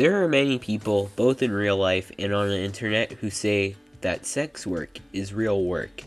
There are many people, both in real life and on the internet, who say that sex work is real work.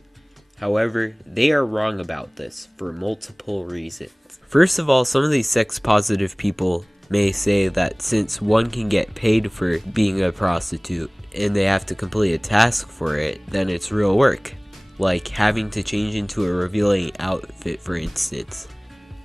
However, they are wrong about this for multiple reasons. First of all, some of these sex positive people may say that since one can get paid for being a prostitute and they have to complete a task for it, then it's real work. Like having to change into a revealing outfit, for instance.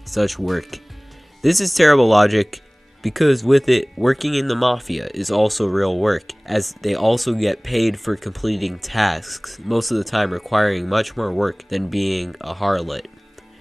Such work. This is terrible logic because with it, working in the mafia is also real work, as they also get paid for completing tasks, most of the time requiring much more work than being a harlot.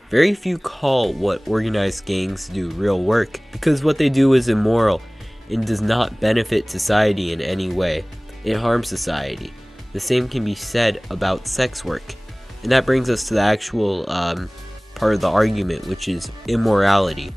Very few call what organized gangs do real work, because what they do is immoral and does not benefit society in any way. It harms society. The same can be said about sex work. And that brings us to the actual um, part of the argument, which is immorality.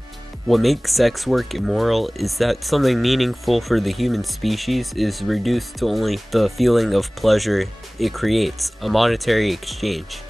What makes sex work immoral is that something meaningful for the human species is reduced to only the feeling of pleasure it creates, a monetary exchange.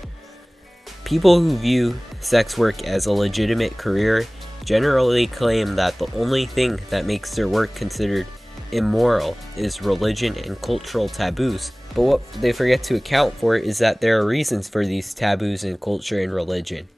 People who view sex work as a legitimate career generally claim that the only thing that makes their work considered immoral is religion and cultural taboos. But what they forget to account for is that there are reasons for these taboos in culture and religion.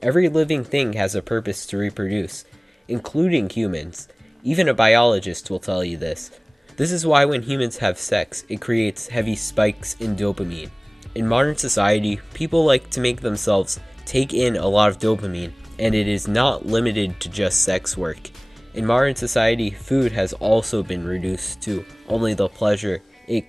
Every living thing has a purpose to reproduce, including humans. Even a biologist will tell you this. This is why when humans have sex, it creates heavy spikes in dopamine. In modern society, people like to make themselves take in a lot of dopamine, and it is not limited to just sex work. In modern society, food has also been reduced to only the pleasure it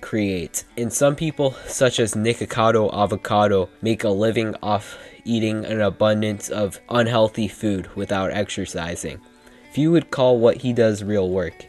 creates. And some people, such as Nikocado Avocado, make a living off eating an abundance of unhealthy food without exercising. Few would call what he does real work.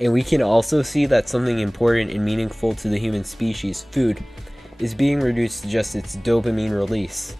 And we can also see that something important and meaningful to the human species, food, is being reduced to just its dopamine release.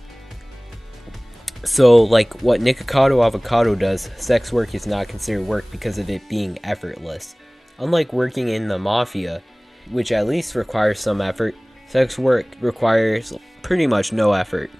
So, like what Nikocado Avocado does, sex work is not considered work because of it being effortless. Unlike working in the mafia, which at least requires some effort, sex work requires pretty much no effort.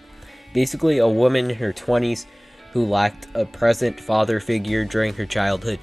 Basically, a woman in her 20s who lacked a present father figure during her childhood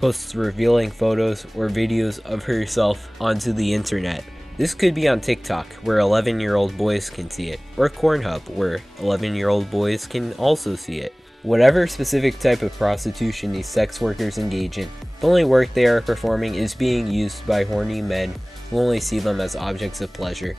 posts revealing photos or videos of herself onto the internet. This could be on TikTok, where 11 year old boys can see it, or Pornhub, where 11 year old boys can also see it. Whatever specific type of prostitution these sex workers engage in, the only work they are performing is being used by horny men who only see them as objects of pleasure.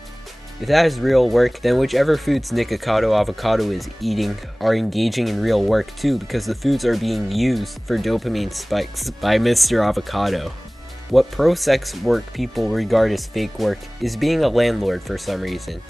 If that is real work, then whichever foods Nikocado Avocado is eating are engaging in real work too because the foods are being used for dopamine spikes by Mr. Avocado. What pro sex work people regard as fake work is being a landlord for some reason.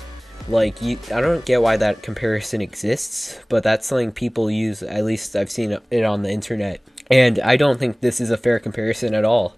Like, you, I don't get why that comparison exists, but that's something people use, at least I've seen it on the internet. And I don't think this is a fair comparison at all.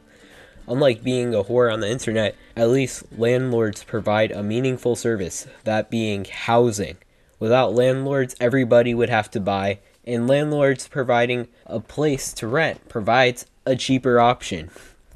Unlike being a whore on the internet, at least landlords provide a meaningful service, that being housing. Without landlords, everybody would have to buy, and landlords providing a place to rent provides a cheaper option.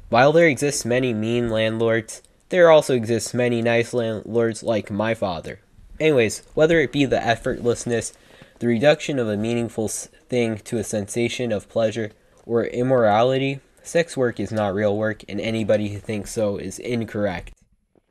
While there exists many mean landlords, there also exists many nice landlords like my father. Anyways, whether it be the effortlessness, the reduction of a meaningful thing to a sensation of pleasure, or immorality, sex work is not real work, and anybody who thinks so is incorrect.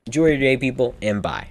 Enjoy your day, people, and bye.